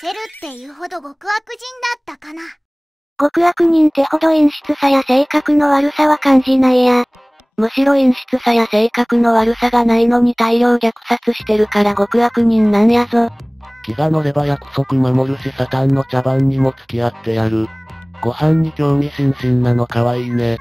セルっていうほど極悪人だったかな。極悪人ってほど陰湿さや性格の悪さは感じないや。むしろ陰湿さや性格の悪さがないのに大量虐殺してるから極悪人なんやぞ。気が乗れば約束守るしサタンの茶番にも付き合ってやる。ご飯に興味津々なの可愛いね。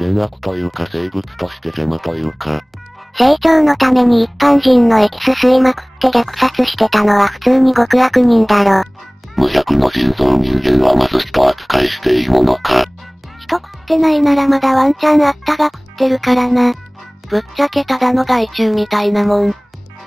善悪というか生物として邪魔というか。成長のために一般人のエキス吸いまくって虐殺してたのは普通に極悪人だろ。無百の人造人間はまず人扱いしていいものか。人食ってないならまだワンチャンあったが食ってるからな。ぶっちゃけただの害虫みたいなもん。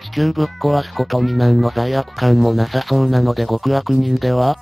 地球ぶっ壊すことに何の罪悪感もなさそうなので極悪人では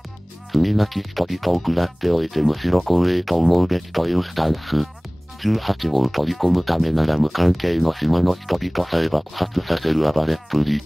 罪なき人々を食らっておいてむしろ光栄と思うべきというスタンス。18号を取り込むためなら無関係の島の人々さえ爆発させる暴れっぷり。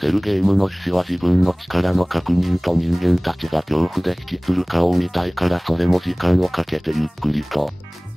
セルゲームの趣旨は自分の力の確認と人間たちが恐怖で引きつる顔を見たいからそれも時間をかけてゆっくりと。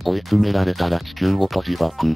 追い詰められたら地球ごと自爆。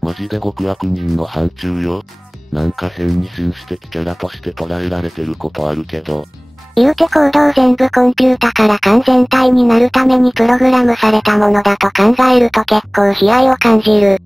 マジで極悪人の範疇よ。なんか変に紳士的キャラとして捉えられてることあるけど。言うて行動全部コンピュータから完全体になるためにプログラムされたものだと考えると結構悲哀を感じる。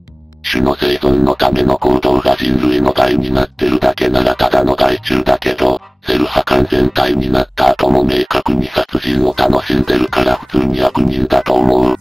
種の生存のための行動が人類の害になってるだけならただの害虫だけど、セル派完全体になった後も明確に殺人を楽しんでるから普通に悪人だと思う。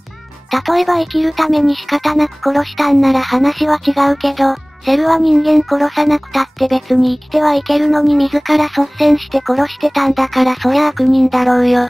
例えば生きるために仕方なく殺したんなら話は違うけど、セルは人間殺さなくたって別に生きてはいけるのに自ら率先して殺してたんだからそりゃ悪人だろうよ。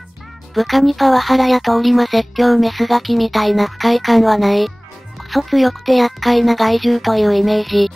部下にパワハラや通り魔説教メスガキみたいな不快感はない。クソ強くて厄介な害獣というイメージ。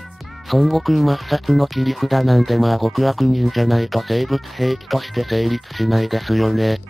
孫悟空抹殺の切り札なんでまあ極悪人じゃないと生物兵器として成立しないですよね。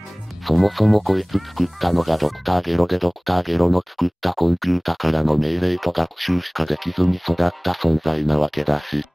そもそもこいつ作ったのがドクターゲロでドクターゲロの作ったコンピュータからの命令と学習しかできずに育った存在なわけだし。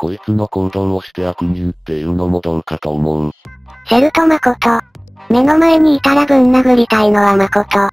こいつの行動をして悪人っていうのもどうかと思う。セルと誠。目の前にいたらぶん殴りたいのは誠。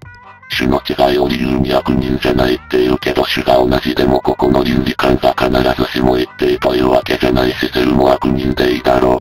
種の違いを理由に悪人じゃないって言うけど種が同じでもここの倫理観が必ずしも一定というわけじゃないしセルも悪人でいいだろ。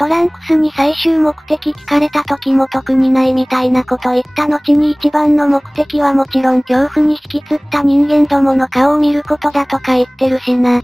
トランクスに最終目的聞かれた時も特にないみたいなこと言った後に一番の目的はもちろん恐怖に引きつった人間どもの顔を見ることだとか言ってるしな。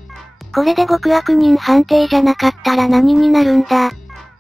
これで極悪人判定じゃなかったら何になるんだ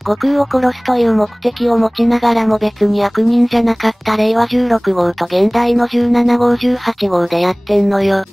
悟空を殺すという目的を持ちながらも別に悪人じゃなかった令和16号と現代の17号18号でやってんのよ。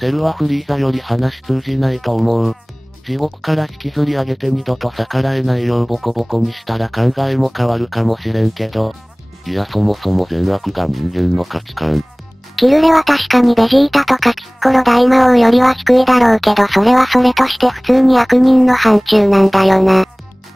セルはフリーザより話通じないと思う。地獄から引きずり上げて二度と逆らえないようボコボコにしたら考えも変わるかもしれんけど。いやそもそも善悪が人間の価値観。キルレは確かにベジータとかキッコロ大魔王よりは低いだろうけどそれはそれとして普通に悪人の範疇なんだよな。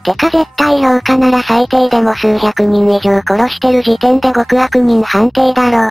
てか絶対評価なら最低でも数百人以上殺してる時点で極悪人判定だろ。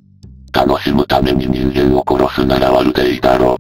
楽しむために人間を殺すなら悪でいいだろ。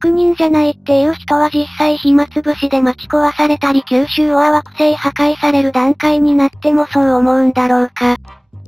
悪人じゃないっていう人は実際暇つぶしで待ち壊されたり九州は惑星破壊される段階になってもそう思うんだろうか。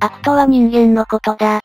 悪とは人間のことだ。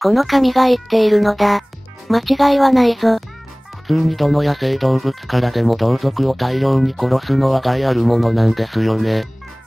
この神が言っているのだ。間違いはないぞ。普通にどの野生動物からでも同族を大量に殺すのは害あるものなんですよね。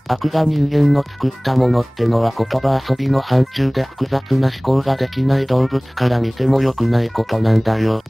悪が人間の作ったものってのは言葉遊びの範疇で複雑な思考ができない動物から見ても良くないことなんだよ。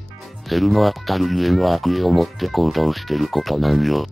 セルの悪たるゆえんは悪意を持って行動してることなんよ。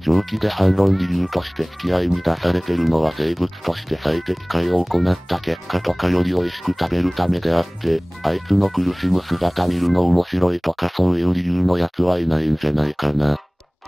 長期で反論理由として引き合いに出されてるのは生物として最適解を行った結果とかより美味しく食べるためであって、あいつの苦しむ姿見るの面白いとかそういう理由の奴はいないんじゃないかな。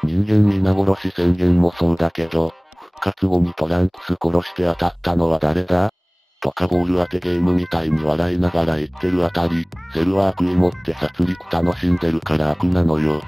人間皆殺し宣言もそうだけど、復活後にトランクス殺して当たったのは誰だ？とかボール当てゲームみたいに笑いながら言ってるあたり、セルは悪意持って殺戮楽しんでるから悪なのよ。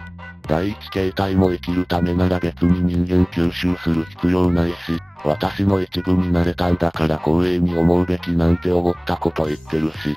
第一形態も生きるためなら別に人間吸収する必要ないし、私の一部になれたんだから光栄に思うべきなんて思ったこと言ってるし。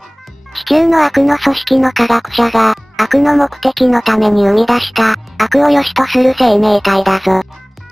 地球の悪の組織の科学者が、悪の目的のために生み出した、悪を良しとする生命体だぞ。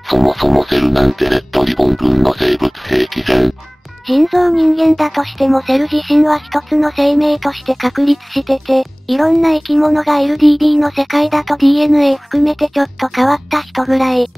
そもそもセルなんてレッドリボン軍の生物兵器じゃん。人造人間だとしてもセル自身は一つの生命として確立してて、いろんな生き物が LDB の世界だと DNA 含めてちょっと変わった人ぐらい。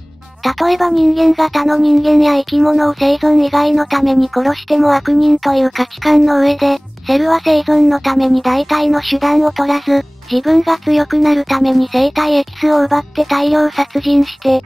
例えば人間が他の人間や生き物を生存以外のために殺しても悪人という価値観の上で、セルは生存のために代替の手段を取らず、自分が強くなるために生体エキスを奪って大量殺人して、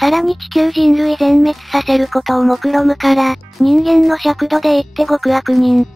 さらに地球人類全滅させることを目論むから、人間の尺度で言って極悪人。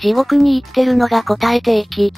地獄に行ってるのが答えていき、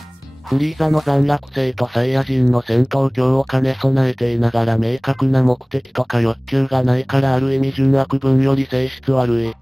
フリーザの残落性とサイヤ人の戦闘強を兼ね備えていながら明確な目的とか欲求がないからある意味純悪分より性質悪い。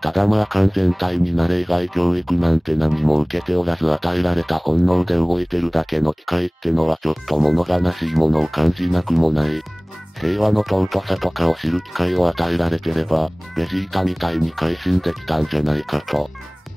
ただまあ完全体になれ以外教育なんて何も受けておらず与えられた本能で動いてるだけの機械ってのはちょっと物悲しいものを感じなくもない。平和の尊さとかを知る機会を与えられてれば、ベジータみたいに改心できたんじゃないかと。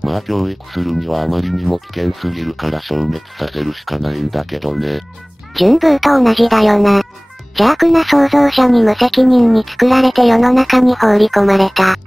まあ教育するにはあまりにも危険すぎるから消滅させるしかないんだけどね。純ブーと同じだよな。邪悪な創造者に無責任に作られて世の中に放り込まれた。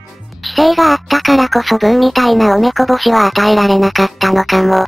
知性があったからこそブーみたいなおめこぼしは与えられなかったのかも。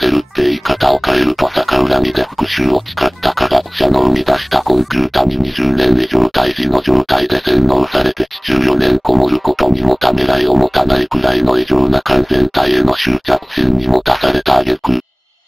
セルって言い方を変えると逆恨みで復讐を誓った科学者の生み出したコンピュータに20年以上胎児の状態で洗脳されて地中4年こもることにもためらいを持たないくらいの異常な感染体への執着心に持たされた挙句。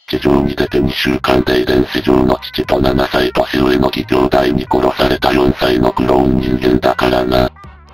地上に出て2週間で遺伝子上の父と7歳年上の義兄弟に殺された4歳のクローン人間だからな。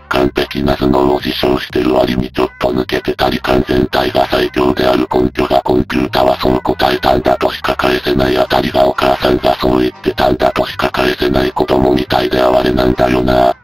完璧な頭脳を自称してる割にちょっと抜けてたり完全体が最強である根拠がコンピュータはそう答えたんだとしか返せないあたりがお母さんがそう言ってたんだとしか返せない子供みたいで哀れなんだよな。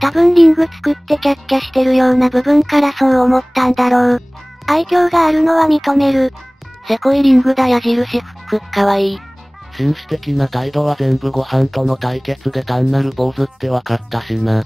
多分リング作ってキャッキャしてるような部分からそう思ったんだろう。愛嬌があるのは認める。せこいリングだ矢印フックかわいい。紳士的な態度は全部ご飯との対決で単なる坊主って分かったしな。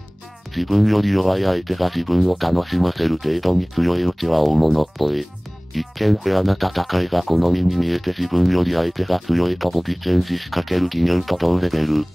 自分より弱い相手が自分を楽しませる程度に強いうちは大物っぽい。一見フェアな戦いが好みに見えて自分より相手が強いとボディチェンジ仕掛ける技入と同レベル。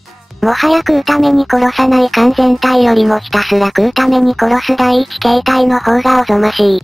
もはや食うために殺さない完全体よりもひたすら食うために殺す第一形態の方がおぞましい。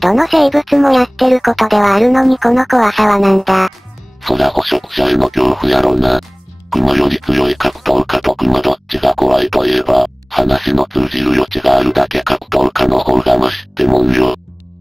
どの生物もやってることではあるのにこの子は沢なんだ。そりゃ捕食者への恐怖やろな。熊より強い格闘家と熊どっちが怖いといえば、話の通じる余地があるだけ格闘家の方がマシってもんよ。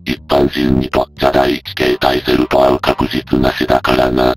一般人にとっちゃ第一形態セルと会う確実なしだからな。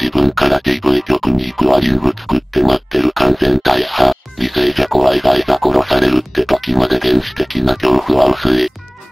自分から TV 局に行くわリング作って待ってる完全体派。理性じゃ怖いがいざ殺されるって時まで原始的な恐怖は薄い。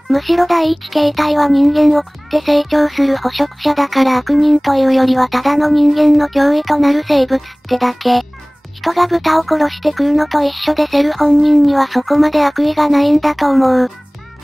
むしろ第一形態は人間を食って成長する捕食者だから悪人というよりはただの人間の脅威となる生物ってだけ。人が豚を殺して食うのと一緒でセル本人にはそこまで悪意がないんだと思う。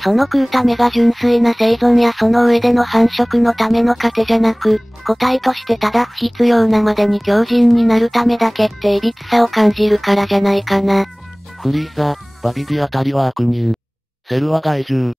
その食うためが純粋な生存やその上での繁殖のための糧じゃなく、個体としてただ不必要なまでに強靭になるためだけって歪さを感じるからじゃないかな。フリーザ、バビディあたりは悪人。セルは害獣。